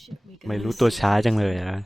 Shit, we got ไม่รู้ตัวช้าจังเลยนะ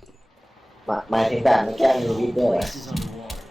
มาหมายถึงด่านไม่แก้มีวิดด้วยเหรอ This is underwater.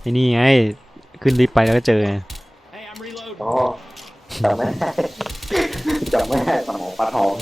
ไอ้นี่ไง ขึ้นลิฟต์ไปแล้วก็เจอไง Hey, I'm reloading. อ๋อจำไม่ได้จำไม่ได้สมองปลาทอง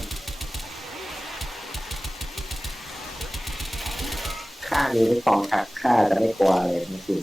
ข้านี้ไม่ฟองค่ะข้าจะไม่กลัวเลยจริง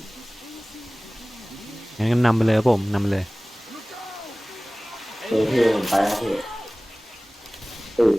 งั้นก็นำไปเลยครับผมนำไปเลย ๆคือพี่ผมไปนะพี่ตื่น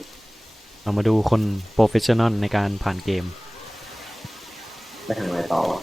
เรามาดูคนโปรเฟชชั่นอลในการผ่านเกม ไปทางไหนต่อวะ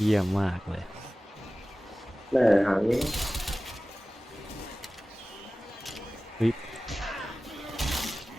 เยี่ยมมากเลย เลยทางนี้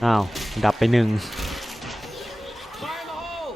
อ้าว ดับไปหนึ่ง Fire in the hole.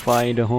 ไฟเดอะโฮ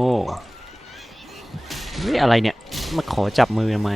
เฮ้ยอะไรเนี่ย มาขอจับมือทำไม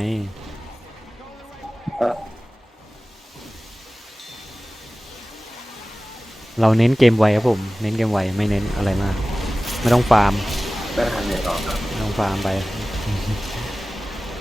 เออเราเน้นเกมไวครับผม เน้นเกมไวไม่เน้นอะไรมาก ไม่ต้องฟาร์มไปทางไหนต่อครับไม่ต้องฟาร์มไป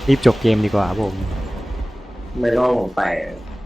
รีบจบเกมดีกว่าครับผม ไม่รอดผมไป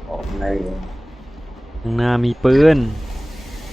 ออกอะไรอยู่ข้างหน้ามีปืน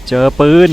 เจอปืน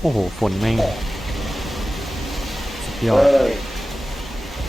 โอ้โห ฝนแม่งสุด ยอดเอ้ย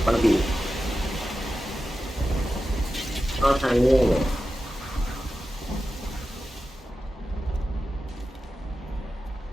มันบีบก็ทางนี้เลย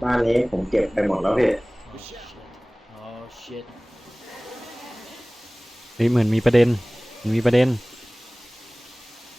บ้านนี้ผมเก็บไปหมดแล้วพี่ Oh shit. เฮ้ยเหมือนมีประเด็นเหมือนมีประเด็น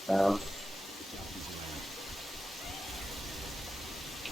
แล้ว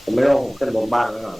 ผมไม่รู้ผมขึ้นบนบ้านแล้วก่อน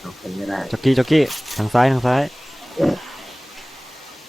เอาขึ้นไม่ได้จ็อกกี้จ็อกกี้ทางซ้ายทางซ้าย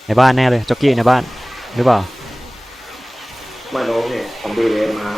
ในบ้านแน่เลยจ็อกกี้ในบ้านหรือเปล่าไม่รู้พี่ผมดีเลยมา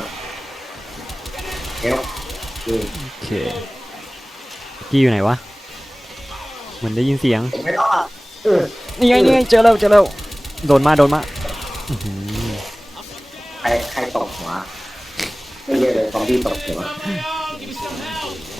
เอฟนี่โอเคจ็อกกี้อยู่ไหนวะเหมือนได้ยินเสียงผมไม่รอดเออนี่ไงนี่ไงเจอแล้วเจอแล้วโดนมาโดนมาอื้อหือใครใครตกหัวไม่เยอะเลยซอมบี้ตกหัว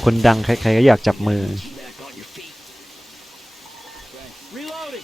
คนดังใครๆก็อยากจับมือ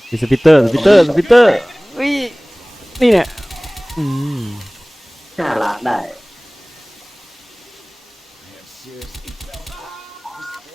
มีสปิตเตอร์สปิตเตอร์สปิตเตอร์อุ้ยนี่เนี่ยอืมห้าล้านได้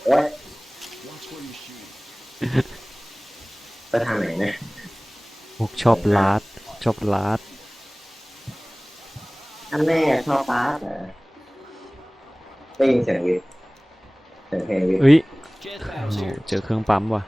โอ้ย Watch where you shoot. ไปทางไหนเนี่ยพวกชอบลาดชอบลาดอันแน่ชอบปาร์ตเหรอได้ยินเสียงวิทย์เสียงเพลงวิทย์เฮ้ย Jet โอ้ house โห here. เจอเครื่องปั๊มว่ะ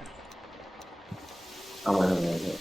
เอามาทำไงพี่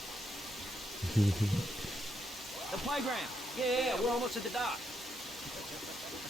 The playground. Yeah, yeah, we're almost at the dock.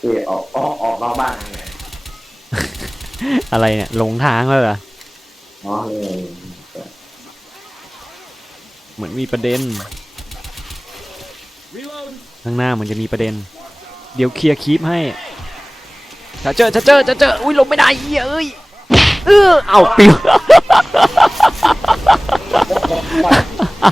พี่ออกออกออกนอกบ้านทางไหนอะไรเนี่ยหลงทางแล้วเหรออ๋อนี่เหมือนมีประเด็น Reloading. ข้างหน้าเหมือนจะมีประเด็น เดี๋ยวเคลียร์คลิปให้จะเจอจะเจอจะเจออุ้ยลงไม่ได้เหี้ยเอ้ยเออเอาปิว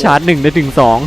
ชาร์จหนึ่งได้ถึงสอง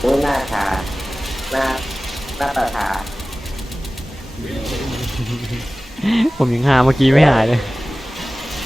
โอ้ยหน้าชาหน้าหน้าตาชาผมยังหาเมื่อกี้ไม่หายเลย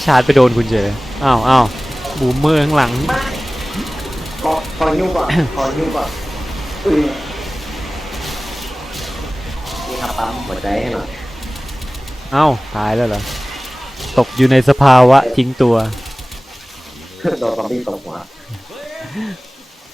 ชาร์จไปโดนคุณเจออ้าวอ้าวบูมเมอร์ข้างหลังขอขอยิ้วก่อนขอยิ้วก่อนอุ้ยนี่ครับปั๊มหัวใจให้หน่อย เอ้าตายแล้วเหรอ ตกอยู่ในสภาวะทิ้งตัวโดนซอมบี้ตกหัว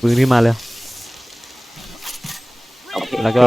ปืนขึ้นมาเลยเอาเพแล้วก็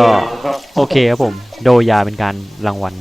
โอเคครับผม โดยาเป็นการรางวัล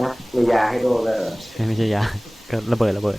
นะมียาให้โดนเลยเหรอไม่ไม่ใช่ยา ก็ระเบิดระเบิด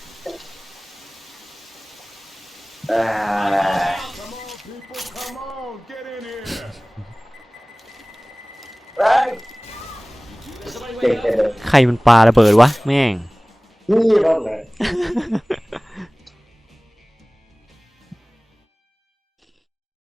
เอ่อ Come เอ้ย Somebody เจ๋ง wake จัง up. เลยใครมันปาระเบิดวะแม่ง นี่รถเลย